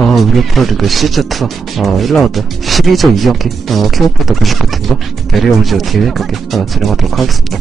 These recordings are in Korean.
어, 우리 프로리그 시즌2, 어, 1라운드 12조 2경기, 어, 킹오파이터 99팀과 베리어울지오 팀의 경기, 어, 진행하도록 하겠습니다.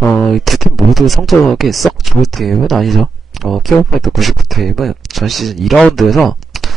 어, 이두팀 모두 성적이 썩 좋은 팀은 아니죠. 어, 킹오파이터 99팀은 전 시즌 2라운드에서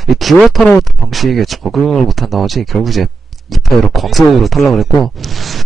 이 듀얼 터너먼트 방식에 적응을 못한 나머지 결국 이제 2패로 광속으로 탈락을 했고,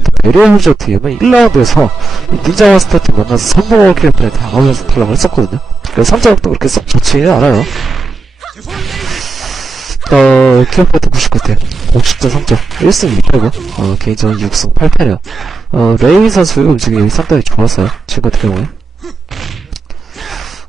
또 베리어울지오 팀은 1라운드에서 닌자 마스터 팀 만나서 선봉을 킬플에 당하면서 탈락을 했었거든요. 그래서 성적도 그렇게 썩 좋지는 않아요. 어, 키오파트 99대 50점. 성적 1승 2패고. 어, 개인적으로 6승 8패네요. 어, 레이미 선수의 움직임이 상당히 좋았어요. 지금 같은 경우에.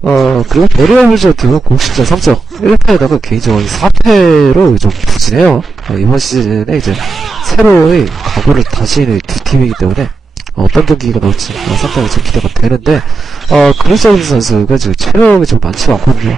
어, 그리고 베리어 홀저 팀은 공식전 성적 1패에다가 개인적으로 4패로 좀 부진해요. 어, 이번 시즌에 이제 새로의 각오를 다지는 두 팀이기 때문에 어, 어떤 경기가 나올지 어, 상당히 좀 기대가 되는데 어, 그루서브 선수가 지금 체력이 좀 많지 않거든요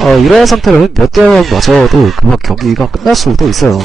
어, 이런 상태로는 몇 대만 맞아도 그만 경기가 끝날 수도 있어요.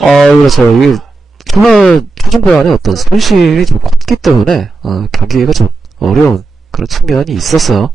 아, 그렇죠. 이게, 초반, 초중반에 어떤 손실이 좀 컸기 때문에, 어, 경기가 좀 어려운 그런 측면이 있었어요.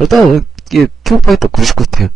일단, 이게, 킹파이터 99팀.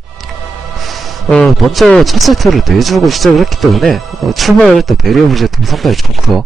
어, 먼저 첫 세트를 내주고 시작을 했기 때문에, 어, 출발 때 베리어 문제 팀이 상당히 좋고요.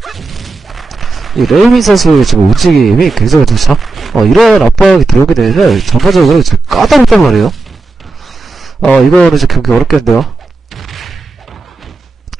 이 레이민 선수의 지금 움직임이 굉장히 좋죠. 어, 이런 압박이 들어오게 되면 전반적으로 이제 까다롭단 말이에요. 어, 이거는 이제 경기 어렵겠는데요.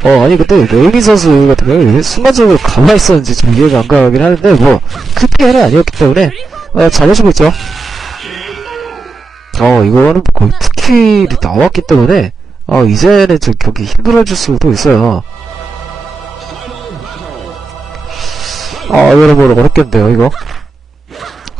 어, 아니, 근데 레이민 선수 같은 경우에 순간적으로 가만히 있었는지 좀 이해가 안 가긴 하는데, 뭐, 큰 피해는 아니었기 때문에, 어, 잘해주고 있죠. 어, 이거는 거의 투킬이 나왔기 때문에, 어, 이제는 좀 경기 힘들어질 수도 있어요. 아, 여러분, 어렵겠는데요, 이거.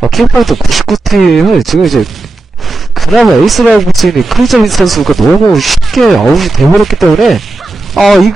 아, 킹파이터 99팀은 지금 이제, 그나마 에이스라고 있는 크리저민 선수가 너무 쉽게 아웃이 돼버렸기 때문에, 아, 이,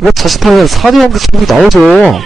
이거 자칫하면 4대0 승부이 나오죠.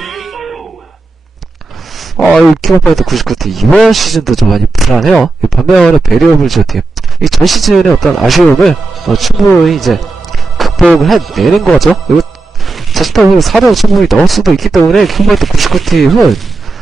아, 이 킹파이터 99팀, 이번 시즌도 좀 많이 불안해요. 이 반면에 베리어블 저 팀. 이 전 시즌의 어떤 아쉬움을, 어, 충분히 이제, 극복을 해내는 거죠. 이거 자칫하면 4대5 충분히 나올 수도 있기 때문에 킹파이터 99팀은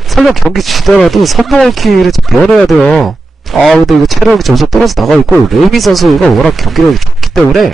설령 경기 지더라도 선봉할 키를 좀 면해야 돼요. 아 근데 이거 체력이 점점 떨어져 나가 있고 레이미 선수가 워낙 경기력이 좋기 때문에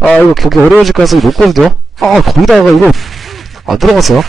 아 이거 경기 어려워질 가능성이 높거든요. 아 거기다가 이거 안 들어갔어요.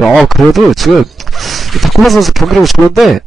야 그래도 지금 이 다쿠마 선수 경기력이 좋은데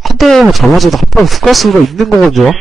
한 대만 잡아줘도 한방 훅갈 수가 있는 거거든요.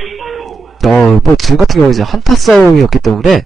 어뭐 지금 같은 경우 이제 한타 싸움이었기 때문에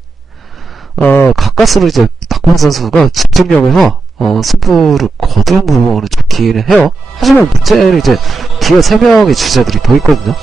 어, 가까스로 이제 박광 선수가 집중력에서 어, 승부를 거둔 부분은 좋기는 해요. 하지만 문제는 이제 기어 3명의 주자들이 더 있거든요.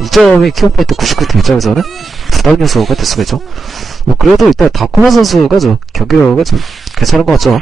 이 점이 키오파이터 99팀 입장에서는 부담 요소가 될 수가 있죠. 뭐 그래도 일단 다쿠마 선수가 좀 경기력은 좀 괜찮은 것 같죠.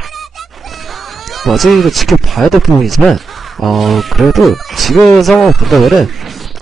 뭐 아직은 지켜봐야 될 부분이지만 어 그래도 지금 상황을 본다면은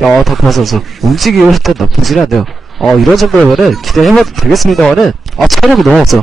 야 다쿠마 선수 움직임을 일단 나쁘지는 않네요. 어, 이런 정도면은 기대해봐도 되겠습니다만은, 아, 체력이 너무 없어.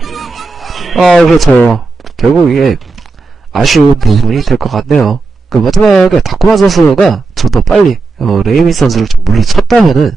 아, 그렇죠. 결국 이게 아쉬운 부분이 될 것 같네요. 그 마지막에 다쿠마 선수가 좀 더 빨리, 어, 레이미 선수를 좀 물리쳤다면은,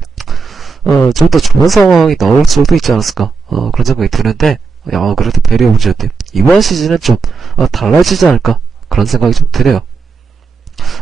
어, 좀 더 좋은 상황이 나올 수도 있지 않았을까. 어, 그런 생각이 드는데, 야, 그래도 베리어 문제였대. 이번 시즌은 좀, 어, 달라지지 않을까. 그런 생각이 좀 드네요.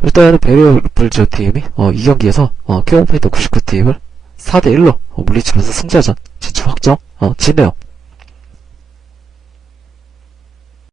일단은 베리어 불지오 팀이, 어, 이 경기에서, 어, 키오파이터 99팀을 4대 1로 물리치면서 승자전 진출 확정 어, 지네요.